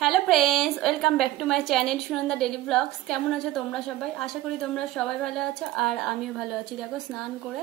Hello friends welcome back to my channel Sunanda daily vlogs কেমন আছো তোমরা সবাই? আশা করি তোমরা সবাই ভালো আছো, আর আমিও ভালো আছি। দেখো, স্নান করে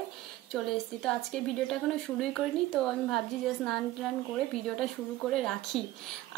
চলে এসেছি। তো আজকে ভিডিওটা এখনও শুরুই করিনি, তো আমি ভাবছি যে স্নান টান করে ভিডিওটা শুরু করে রাখি।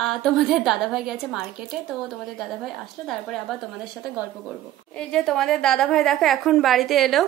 আর তোমাদের দাদাভাই গেছে মার্কেটে, তো তোমাদের দাদাভাই আসলে, তারপরে আবার তোমাদের সাথে গল্প করব। এই যে তোমাদের দাদাভাই, দেখো, এখন বাড়িতে এলো।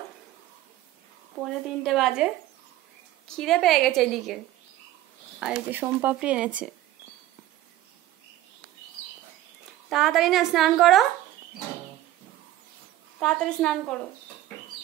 পৌনে তিনটে বাজে। খিদে পেয়ে গেছে এদিকে। আর এই যে সোমপাপড়ি এনেছে। তাড়াতাড়ি না স্নান করো। তাড়াতাড়ি স্নান করো।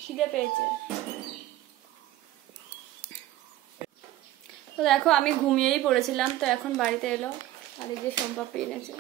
খিদে পেয়েছে। তো দেখো আমি ঘুমিয়েই পড়েছিলাম তো এখন বাড়িতে এলো। আর এই যে সোমপাপড়ি এনেছে।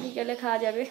বিকেলে খাওয়া যাবে।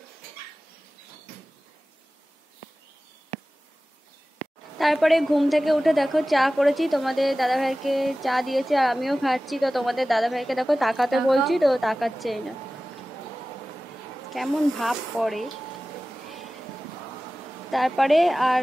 তারপরে ঘুম থেকে উঠে দেখো চা করেছি। তোমাদের দাদাভাইকে চা দিয়েছে আর আমিও খাচ্ছি। তো তোমাদের দাদাভাইকে দেখো তাকাতে বলছি তো তাকাচ্ছেই না। কেমন ভাব করে তারপরে আর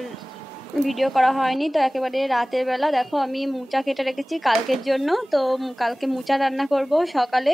ভিডিও করা হয়নি, তো একেবারে রাতের বেলা। দেখো, আমি মুচা কেটে রেখেছি কালকের জন্য, তো কালকে মুচা রান্না করব সকালে।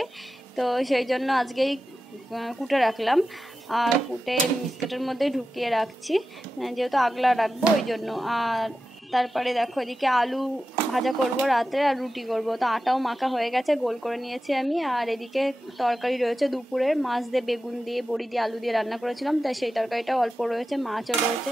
তো সেই জন্য আজকেই কুটে রাখলাম। আর কুটে বিস্কুটের মধ্যে ঢুকিয়ে রাখছি, যেহেতু আগলা রাখব, ওই জন্য। আর তারপরে দেখো এদিকে আলু ভাজা করব রাত্রে আর রুটি করব। তো আটাও মাখা হয়ে গেছে, গোল করে নিয়েছি আমি। আর এদিকে তরকারি রয়েছে দুপুরের মাছ দিয়ে বেগুন দিয়ে, বড়ি দিয়ে, আলু দিয়ে রান্না করেছিলাম। তাই সেই তরকারিটা অল্প রয়েছে, মাছও রয়েছে।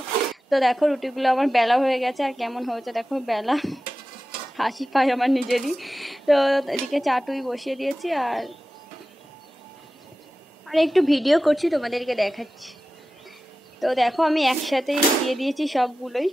তো দেখো রুটিগুলো আমার বেলা হয়ে গেছে, আর কেমন হয়েছে দেখো বেলা। হাসি পায় আমার নিজেরই। তো এদিকে চাটুই বসিয়ে দিয়েছি আর আর একটু ভিডিও করছি, তোমাদেরকে দেখাচ্ছি। তো দেখো আমি একসাথেই দিয়ে দিয়েছি সবগুলোই।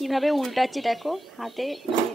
কীভাবে উল্টাচ্ছি দেখো, হাতে মানে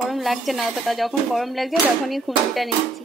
গরম লাগছে না অতটা, যখন গরম লাগছে তখনই খুন্তিটা নিচ্ছি।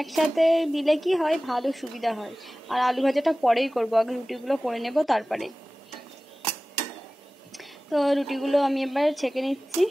একসাথে দিলে কি হয়? ভালো সুবিধা হয়। আর আলু ভাজাটা পরেই করব, আগে রুটিগুলো করে নেব তারপরে। তো রুটিগুলো আমি এবার ছেঁকে নিচ্ছি।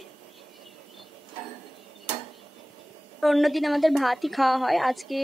অন্যদিন আমাদের ভাতই খাওয়া হয়। আজকে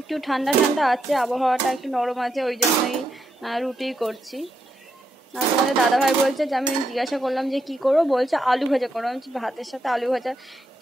একটু ঠান্ডা ঠান্ডা আছে, আবহাওয়াটা একটু নরম আছে, ওই জন্যই রুটি করছি। আর তোমাদের দাদাভাই বলছে যে, আমি জিজ্ঞাসা করলাম যে, কি করব? বলছে, আলু ভাজা করো আমি ভাতের সাথে আলু ভাজা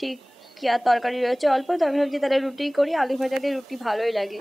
ঠিক কি আর তরকারি রয়েছে অল্প? তো আমি ভাবছি, তাহলে রুটি করি, আলু ভাজা দিয়ে রুটি ভালোই লাগে।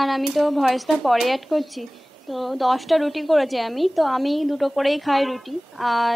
আর আমি তো ভয়েসটা পরে অ্যাড করছি। তো দশটা রুটি করেছি আমি, তো আমি দুটো করেই খাই রুটি, আর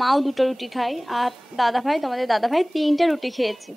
মাও দুটো রুটি খাই আর দাদাভাই, তোমাদের দাদাভাই তিনটে রুটি খেয়েছে।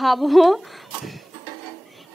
ভাবো,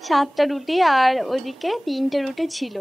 সাতটা রুটি আর ওইদিকে তিনটে রুটি ছিল।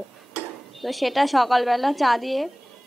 তো সেটা সকালবেলা চা দিয়ে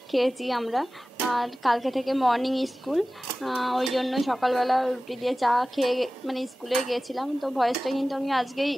খেয়েছি আমরা। আর কালকে থেকে মর্নিং স্কুল ওই জন্য সকালবেলা রুটি দিয়ে চা খেয়ে মানে স্কুলে গিয়েছিলাম। তো ভয়েসটা কিন্তু আমি আজকেই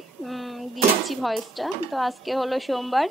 দিয়েছি ভয়েসটা তো আজকে হলো সোমবার।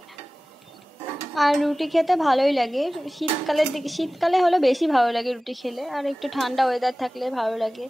আর রুটি খেতে ভালোই লাগে। শীতকালের দিকে শীতকালে হলো বেশি ভালো লাগে রুটি খেলে। আর একটু ঠান্ডা ওয়েদার থাকলে ভালো লাগে।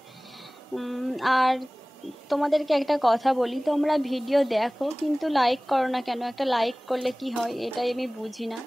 আর তোমাদেরকে একটা কথা বলি, তোমরা ভিডিও দেখো, কিন্তু লাইক করো না কেন? একটা লাইক করলে কি হয়? এটাই আমি বুঝি না।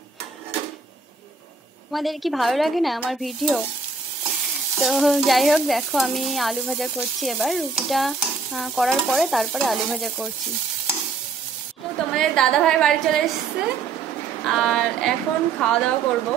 তোমাদের কি ভালো লাগে না আমার ভিডিও তো যাই হোক, দেখো আমি আলু ভাজা করছি এবার। রুটিটা করার পরে তারপরে আলু ভাজা করছি। তো তোমাদের দাদা ভাই বাড়ি চলে এসছে, আর এখন খাওয়া দাওয়া করব।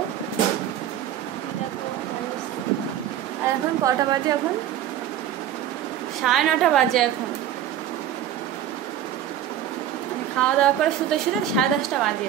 আর এখন কটা বাজে এখন? সাড়ে নটা বাজে এখন। খাওয়া দাওয়া করে শুতে শুতে সাড়ে দশটা বাজে।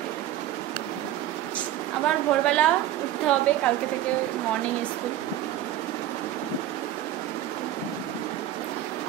আবার ভোরবেলা উঠতে হবে, কালকে থেকে মর্নিং স্কুল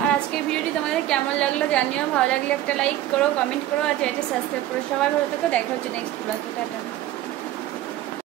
আর আজকের ভিডিওটি তোমাদের কেমন লাগল জানিও। ভালো লাগলে একটা লাইক করো কমেন্ট করো, আর চ্যানেলটি সাবস্ক্রাইব করো। সবাই ভালো থেকো। দেখা হচ্ছে নেক্সট ব্লগে টাটা।